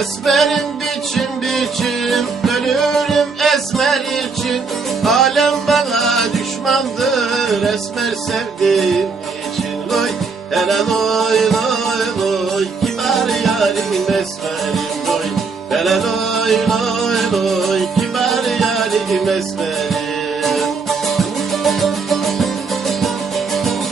Esmerim biçim biçim Ölürüm esmer için. Alem bana düşmandır Esmer sevdiğim için. Loy hele loy loy loy Kibar yarim esmerim? Loy Hele loy loy loy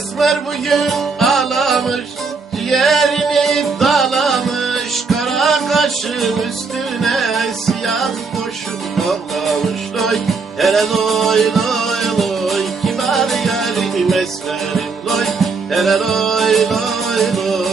Esmer bugün ağlamış, ciğerini dalamış, kara kaşın üstüne siyah boşluk bağlamış. Loy, hele loy loy loy, kibar yarim esmerim loy, hele loy, kibar yarim